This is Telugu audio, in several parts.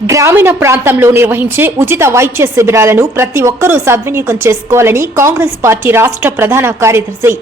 గ్రామీణ ప్రాంతంలో నిర్వహించే ఉచిత వైద్య శిబిరాలను ప్రతి ఒక్కరూ సద్వినియోగం చేసుకోవాలని కాంగ్రెస్ పార్టీ రాష్ట్ర ప్రధాన కార్యదర్శి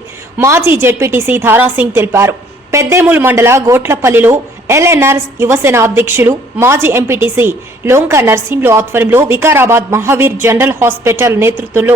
మాజీ జెడ్పీటీసీ ధారాసింగ్ తెలిపారు. పెద్దేముల్ మండల గోట్లపల్లిలో ఎల్ఎన్ఆర్ యువసేన అధ్యక్షులు మాజీ ఎంపీటీసీ లోంక నర్సింహులు ఆధ్వర్యంలో వికారాబాద్ మహావీర్ జనరల్ హాస్పిటల్ నేతృత్వంలో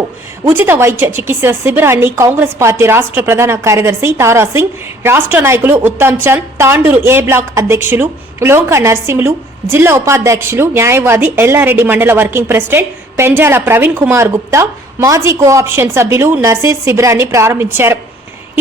ఉచిత వైద్య చికిత్స శిబిరాన్ని కాంగ్రెస్ పార్టీ రాష్ట్ర ప్రధాన కార్యదర్శి తారాసింగ్ రాష్ట్ర నాయకులు ఉత్తమ్ చంద్ తాండూరు ఏ బ్లాక్ అధ్యక్షులు లోంక నర్సింహులు జిల్లా ఉపాధ్యక్షులు న్యాయవాది ఎల్లారెడ్డి మండల వర్కింగ్ ప్రెసిడెంట్ పెంజాల ప్రవీణ్ కుమార్ గుప్తా మాజీ కోఆప్షన్ సభ్యులు నర్సీస్ శిబిరాన్ని ప్రారంభించారు.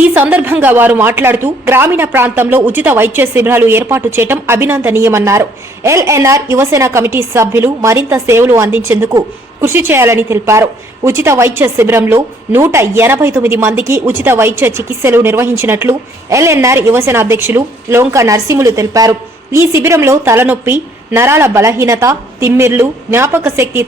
ఈ సందర్భంగా వారు మాట్లాడుతూ గ్రామీణ ప్రాంతంలో ఉచిత వైద్య శిబిరాలు ఏర్పాటు చేయడం అభినందనీయమన్నారు. ఎల్ఎన్ఆర్ యువసేన కమిటీ సభ్యులు మరింత సేవలు అందించేందుకు కృషి చేయాలని తెలిపారు. ఉచిత వైద్య శిబిరంలో నూట ఎనభై తొమ్మిది మందికి ఉచిత వైద్య చికిత్సలు నిర్వహించినట్లు ఎల్ఎన్ఆర్ యువసేన అధ్యక్షులు లోంక నరసింహులు తెలిపారు. ఈ శిబిరంలో తలనొప్పి నరాల బలహీనత తిమ్మిర్లు జ్ఞాపక శక్తి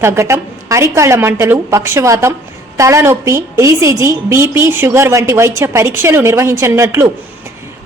తగ్గటం అరికాళ్ళ మంటలు పక్షవాతం తలనొప్పి ఈసీజీ బీపీ షుగర్ వంటి వైద్య పరీక్షలు నిర్వహించనున్నట్లు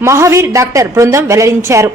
మహావీర్ డాక్టర్ బృందం వెల్లడించారు.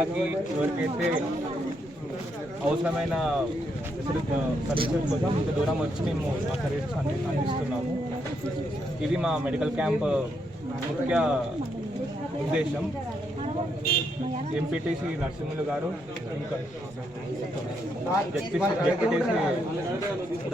ఎవరికైతే అవసరమైన సర్వీసెస్ కోసం ఇంత దూరం వచ్చి మేము ఆ సర్వీసెస్ అంది అందిస్తున్నాము. ఇది మా మెడికల్ క్యాంప్ ముఖ్య ఉద్దేశం. ఎంపీటీసీ నరసింహులు గారు ఇంకా జడ్పీసీ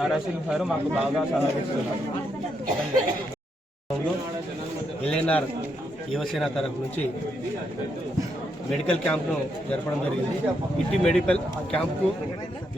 దారాసింగ్ గారు మాకు బాగా సహకరిస్తున్నారు. ఎల్ఎన్ఆర్ యువసేన తరఫు నుంచి మెడికల్ క్యాంప్ను జరపడం జరిగింది. ఇట్టి మెడికల్ క్యాంప్కు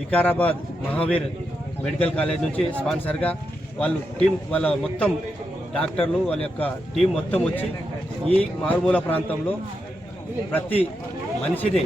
వికారాబాద్ మహావీర్ మెడికల్ కాలేజ్ నుంచి స్పాన్సర్గా వాళ్ళు టీం వాళ్ళ మొత్తం డాక్టర్లు వాళ్ళ యొక్క టీం మొత్తం వచ్చి ఈ మారుమూల ప్రాంతంలో ప్రతి మనిషిని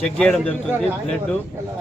చెక్ చేయడం జరుగుతుంది. బ్లడ్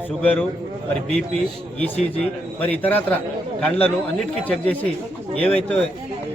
షుగరు మరి బీపీ ఈసీజీ మరి ఇతరత్ర కండ్లను అన్నిటికీ చెక్ చేసి ఏవైతే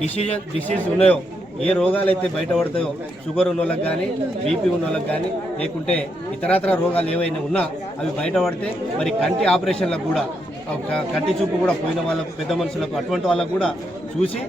డిసీజన్ డిసీజ్ ఉన్నాయో ఏ రోగాలు అయితే బయటపడతాయో షుగర్ ఉన్న వాళ్ళకి కానీ బీపీ ఉన్న వాళ్ళకి కానీ లేకుంటే ఇతరత్ర రోగాలు ఏవైనా ఉన్నా అవి బయటపడితే మరి కంటి ఆపరేషన్లకు కూడా కంటి చూపు కూడా పోయిన వాళ్ళకు పెద్ద మనుషులకు అటువంటి వాళ్ళకు కూడా చూసి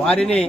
వారిని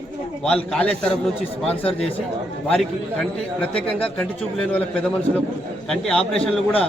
వాళ్ళ కాలేజ్ తరఫు నుంచి స్పాన్సర్ చేసి వారికి కంటి ప్రత్యేకంగా కంటి చూపు లేని వాళ్ళ పెద్ద మనుషులకు కంటి ఆపరేషన్లు కూడా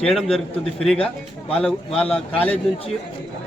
చేయడం జరుగుతుంది ఫ్రీగా. వాళ్ళ వాళ్ళ కాలేజ్ నుంచి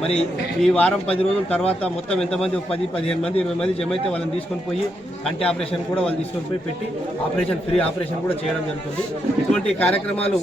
మరి ఈ వారం పది రోజుల తర్వాత మొత్తం ఎంతమంది? ఒక పది పదిహేను మంది ఇరవై మంది జమ అయితే వాళ్ళని తీసుకొని పోయి కంటి ఆపరేషన్ కూడా వాళ్ళు తీసుకొని పోయి పెట్టి ఆపరేషన్ ఫ్రీ ఆపరేషన్ కూడా చేయడం జరుగుతుంది. ఇటువంటి కార్యక్రమాలు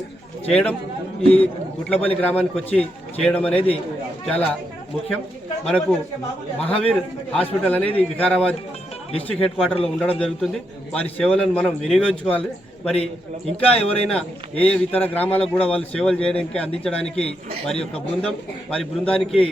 చేయడం ఈ గుట్లపల్లి గ్రామానికి వచ్చి చేయడం అనేది చాలా ముఖ్యం. మనకు మహావీర్ హాస్పిటల్ అనేది వికారాబాద్ డిస్టిక్ హెడ్ క్వార్టర్లో ఉండడం జరుగుతుంది. వారి సేవలను మనం వినియోగించుకోవాలి. మరి ఇంకా ఎవరైనా ఏ ఇతర గ్రామాలకు కూడా వాళ్ళు సేవలు చేయడానికి అందించడానికి వారి యొక్క బృందం వారి బృందానికి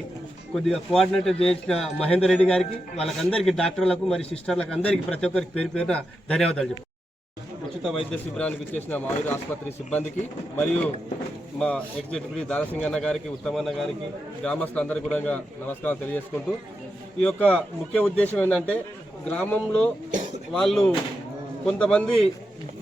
కొద్దిగా కోఆర్డినేటర్ చేసిన మహేందర్ రెడ్డి గారికి వాళ్ళకందరికీ డాక్టర్లకు మరి సిస్టర్లకు అందరికీ ప్రతి ఒక్కరికి పేరు పేరున ధన్యవాదాలు ఉచిత వైద్య శిబిరానికి చేసిన మాయూరు ఆసుపత్రి సిబ్బందికి మరియు మా ఎగ్జిక్యూటివ్ దారసింగ్ అన్న గారికి ఉత్తమన్న గారికి గ్రామస్తులందరికీ కూడా నమస్కారం తెలియజేసుకుంటూ ఈ యొక్క ముఖ్య ఉద్దేశం ఏంటంటే గ్రామంలో వాళ్ళు కొంతమంది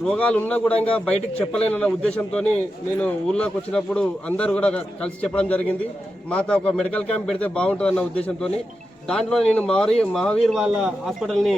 రోగాలు ఉన్నా కూడా బయటికి చెప్పలేనన్న ఉద్దేశంతో నేను ఊళ్ళోకి వచ్చినప్పుడు అందరూ కూడా కలిసి చెప్పడం జరిగింది. మాతో ఒక మెడికల్ క్యాంప్ పెడితే బాగుంటుందన్న ఉద్దేశంతో దాంట్లో నేను మారి మహావీర్ వాళ్ళ హాస్పిటల్ని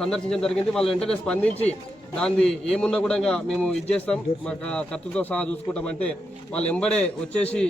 సందర్శించడం జరిగింది. వాళ్ళు వెంటనే స్పందించి దాన్ని ఏమున్నా కూడా మేము ఇది చేస్తాం. మాకు ఖర్చుతో సహా చూసుకుంటామంటే వాళ్ళు ఎంబడే వచ్చేసి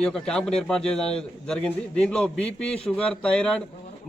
ఈ యొక్క క్యాంపును ఏర్పాటు చేయడం జరిగింది. దీంట్లో బీపీ షుగర్ థైరాయిడ్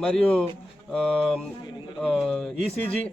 మరియు ఈసీజీ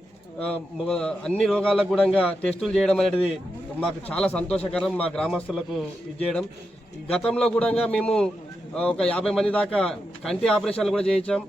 అన్ని రోగాలకు కూడా టెస్టులు చేయడం అనేది మాకు చాలా సంతోషకరం. మా గ్రామస్తులకు ఇది చేయడం. గతంలో కూడా మేము ఒక యాభై మంది దాకా కంటి ఆపరేషన్లు కూడా చేయించాం.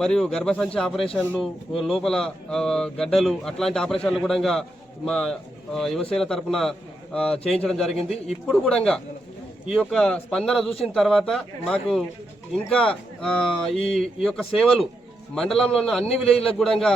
మరియు గర్భసంచి ఆపరేషన్లు లోపల గడ్డలు అట్లాంటి ఆపరేషన్లు కూడా మా యువసేన తరపున చేయించడం జరిగింది. ఇప్పుడు కూడా ఈ యొక్క స్పందన చూసిన తర్వాత మాకు ఇంకా ఈ ఈ యొక్క సేవలు మండలంలో ఉన్న అన్ని విలేజ్లకు కూడా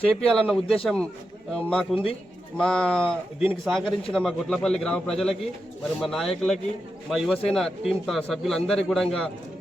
చేపియాలన్న ఉద్దేశం మాకుంది. మా దీనికి సహకరించిన మా గుట్లపల్లి గ్రామ ప్రజలకి మరి మా నాయకులకి మా యువసేన టీం సభ్యులందరికీ కూడా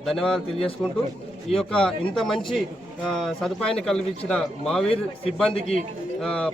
ధన్యవాదాలు తెలియజేసుకుంటూ ఈ యొక్క ఇంత మంచి సదుపాయాన్ని కల్పించిన మావీర్ సిబ్బందికి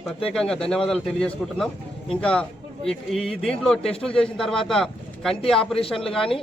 ప్రత్యేకంగా ధన్యవాదాలు తెలియజేసుకుంటున్నాం. ఇంకా ఈ- దీంట్లో టెస్టులు చేసిన తర్వాత కంటి ఆపరేషన్లు కానీ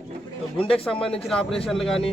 గుండెకి సంబంధించిన ఆపరేషన్లు కానీ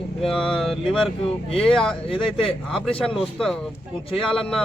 లివర్కు ఏ ఏదైతే ఆపరేషన్లు వస్తా చేయాలన్న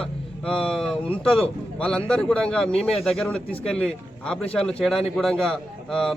ఉంటుందో వాళ్ళందరూ కూడా మేమే దగ్గర ఉండి తీసుకెళ్ళి ఆపరేషన్లు చేయడానికి కూడా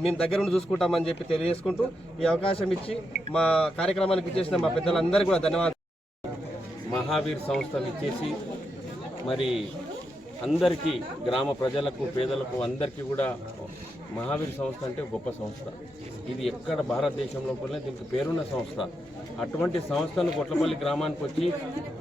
మేము దగ్గర ఉండి చూసుకుంటామని చెప్పి తెలియజేసుకుంటూ ఈ అవకాశం ఇచ్చి మా కార్యక్రమానికి ఇచ్చేసిన మా పెద్దలందరూ కూడా ధన్యవాదాలు. మహావీర్ సంస్థ ఇచ్చేసి మరి అందరికీ గ్రామ ప్రజలకు పేదలకు అందరికీ కూడా మహావీర్ సంస్థ అంటే గొప్ప సంస్థ. ఇది ఎక్కడ భారతదేశంలో కూడా దీనికి పేరున్న సంస్థ. అటువంటి సంస్థను కొట్లపల్లి గ్రామానికి వచ్చి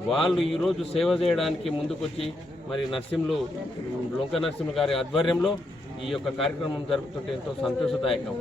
వాళ్ళు ఈరోజు సేవ చేయడానికి ముందుకొచ్చి మరి నర్సింహులు లొంక నర్సింహులు గారి ఆధ్వర్యంలో ఈ యొక్క కార్యక్రమం జరుగుతుంటే ఎంతో సంతోషదాయకం.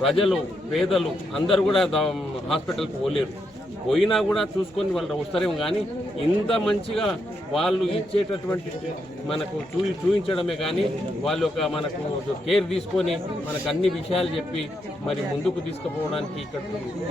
ప్రజలు పేదలు అందరూ కూడా హాస్పిటల్కి పోలేరు. పోయినా కూడా చూసుకొని వాళ్ళు వస్తారేమో కానీ ఇంత మంచిగా వాళ్ళు ఇచ్చేటటువంటి మనకు చూ చూపించడమే కానీ వాళ్ళు ఒక మనకు కేర్ తీసుకొని మనకు అన్ని విషయాలు చెప్పి మరి ముందుకు తీసుకుపోవడానికి ఇక్కడ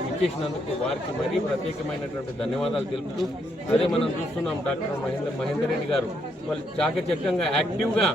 ఇచ్చేసినందుకు వారికి మరీ ప్రత్యేకమైనటువంటి ధన్యవాదాలు తెలుపుతూ అదే మనం చూస్తున్నాం డాక్టర్ మహేందర్ మహేందర్ రెడ్డి గారు. వాళ్ళు చాకచక్యంగా యాక్టివ్గా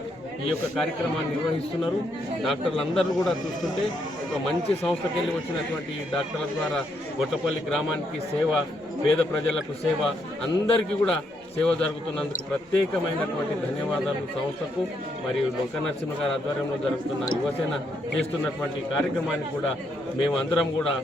ఈ యొక్క కార్యక్రమాన్ని నిర్వహిస్తున్నారు. డాక్టర్లు అందరూ కూడా చూస్తుంటే ఒక మంచి సంస్థకి వెళ్ళి వచ్చినటువంటి డాక్టర్ల ద్వారా గొట్టపల్లి గ్రామానికి సేవ పేద ప్రజలకు సేవ అందరికీ కూడా సేవ జరుగుతున్నందుకు ప్రత్యేకమైనటువంటి ధన్యవాదాలు సంస్థకు మరియు లొంక నరసింహ గారి ఆధ్వర్యంలో జరుగుతున్న యువసేన చేస్తున్నటువంటి కార్యక్రమాన్ని కూడా మేము అందరం కూడా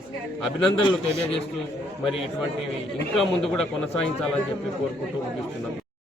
అభినందనలు తెలియజేస్తూ మరి ఇటువంటివి ఇంకా ముందు కూడా కొనసాగించాలని చెప్పి కోరుకుంటూ ముగిస్తున్నాం.